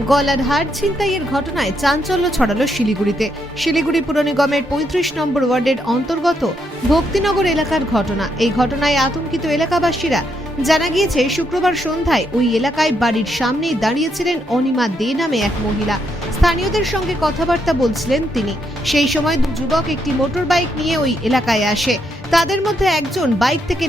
গলার হার ছিনতাইয়ের ঘটনায় চাঞ্চল্য ছড়ালো শিলিগুড়িতে। শিলিগুড়ি পুর নিগমের পঁয়ত্রিশ নম্বর ওয়ার্ডের অন্তর্গত ভক্তিনগর এলাকার ঘটনা। এই ঘটনায় আতঙ্কিত এলাকাবাসীরা জানা গিয়েছে, শুক্রবার সন্ধ্যায় ওই এলাকায় বাড়ির সামনেই দাঁড়িয়েছিলেন অনিমা দে নামে এক মহিলা। স্থানীয়দের সঙ্গে কথাবার্তা বলছিলেন তিনি। সেই সময় দু যুবক একটি মোটর বাইক নিয়ে ওই এলাকায় আসে। তাদের মধ্যে একজন বাইক থেকে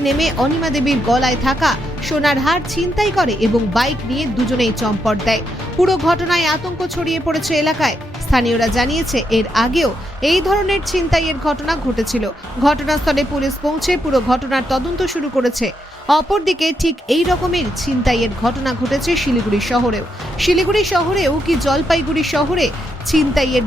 নেমে অনিমা দেবীর গলায় থাকা সোনার হার ছিনতাই করে এবং বাইক নিয়ে দুজনেই চম্পট দেয়। পুরো ঘটনায় আতঙ্ক ছড়িয়ে পড়েছে এলাকায়। স্থানীয়রা জানিয়েছে, এর আগেও এই ধরনের ছিনতাইয়ের ঘটনা ঘটেছিল। ঘটনাস্থলে পুলিশ পৌঁছে পুরো ঘটনার তদন্ত শুরু করেছে। অপরদিকে ঠিক এই রকমের ছিনতাইয়ের ঘটনা ঘটেছে শিলিগুড়ি শহরেও। শিলিগুড়ি শহরেও কি জলপাইগুড়ি শহরে ছিনতাইয়ের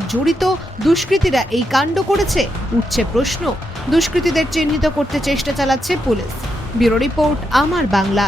জড়িত দুষ্কৃতীরা এই কাণ্ড করেছে? উঠছে প্রশ্ন। দুষ্কৃতীদের চিহ্নিত করতে চেষ্টা চালাচ্ছে পুলিশ। ব্যুরো রিপোর্ট আমার বাংলা।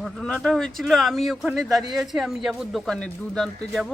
ঘটনাটা হয়েছিল আমি ওখানে দাঁড়িয়ে আছি আমি যাব দোকানে দুধ আনতে যাব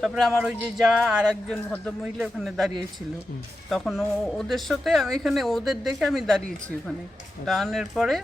তারপরে আমার ওই যে যা আর একজন ভদ্রমহিলা ওখানে দাঁড়িয়েছিল তখন ও ওদের সাথে আমি এখানে ওদের দেখে আমি দাঁড়িয়েছি ওখানে। দাঁড়ানোর পরে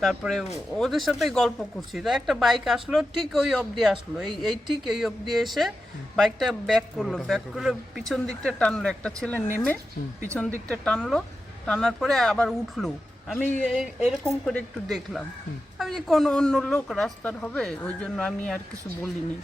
তারপরে ওদের সাথে গল্প করছি। তা একটা বাইক আসলো ঠিক ওই অবধি আসলো। এই এই ঠিক এই অবধি এসে বাইকটা ব্যাক করল। ব্যাক করল। পিছন দিকটা টানলো। একটা ছেলে নেমে পিছন দিকটা টানলো। টানার পরে আবার উঠল। আমি এই- এরকম করে একটু দেখলাম। আমি যে কোনো অন্য লোক রাস্তার হবে ওই জন্য আমি আর কিছু বলিনি।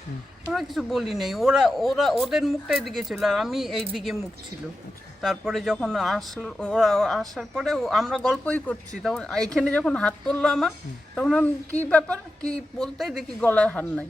আমরা কিছু বলি নাই ওরা ওরা ওদের মুখটা এদিকে ছিল আর আমি এই দিকে মুখ ছিল। তারপরে যখন আসলো ওরা আসার পরে আমরা গল্পই করছি। তখন এখানে যখন হাত পড়ল আমার তখন আমি কি ব্যাপার? কি বলতেই দেখি গলায় হার নাই।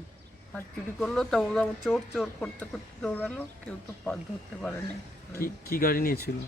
হাত চুরি করল তা ওরা চোর চোর করতে করতে দৌড়ালো কেউ তো ধরতে পারেনি কি কি গাড়ি নিয়েছিল?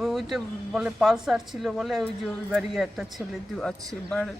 ওই ওইটা বলে পালসার ছিল বলে ওই যে ওই বাড়ি একটা ছেলে আছে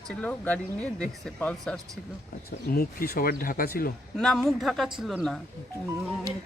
ছিল গাড়ি নিয়ে দেখছে পালসার ছিল। আচ্ছা মুখ কি সবার ঢাকা ছিল? না মুখ ঢাকা ছিল না।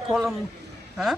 কলম হ্যাঁ?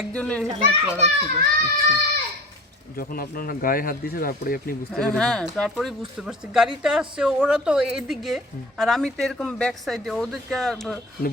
একজনের হেলমেট পরা ছিল। আচ্ছা। যখন আপনারা গায়ে হাত দিয়েছে তারপরে আপনি বুঝতে পারছেন। হ্যাঁ তারপরে বুঝতে পারছি। গাড়িটা আসছে ওরা তো এদিকে আর আমি তো এরকম ব্যাক সাইডে ওদেরকে মানে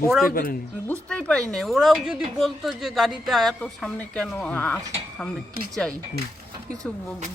বুঝতেই পারি পারিনি। ওরাও যদি বলতো যে গাড়িটা এত সামনে কেন আসে সামনে কি চাই? কিছু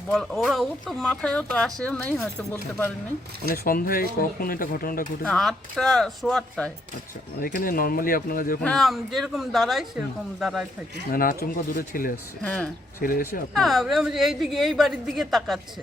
বল ওরা ও তো মাথায়ও তো আসে নাই হয়তো বলতে পারেনি। মানে সন্ধ্যায় কখন এটা ঘটনাটা ঘটে আটটা শো আটটায়। আচ্ছা মানে এখানে নর্মালি আপনারা যখন হ্যাঁ আমি যেরকম দাঁড়াই সেরকম দাঁড়ায় থাকি। মানে আচমকা দূরে ছেলে আসছে। হ্যাঁ। ছেলে এসে আপনার হ্যাঁ আমি যে এই দিকে এই বাড়ির দিকে তাকাচ্ছে।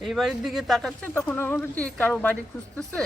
এই বাড়ির দিকে তাকাচ্ছে তখন আমার কি কারও বাড়ি খুঁজতেছে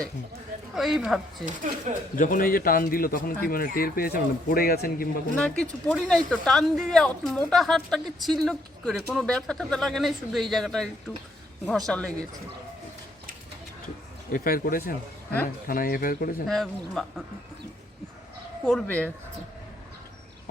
ওই ভাবছে। যখন এই যে টান দিল তখন কি মানে টের পেয়েছে মানে পড়ে গেছেন কিংবা না কিছু পড়ি নাই তো টান দিয়ে অত মোটা হাড়টাকে ছিল কি করে? কোনো ব্যথা ট্যাথা লাগে নাই শুধু এই জায়গাটা একটু ঘষা লেগেছে। এফআইআর করেছেন? হ্যাঁ। থানায় এফআইআর করেছেন? হ্যাঁ করবে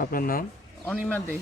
আপনার নাম? অনিমা দে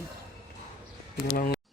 বলার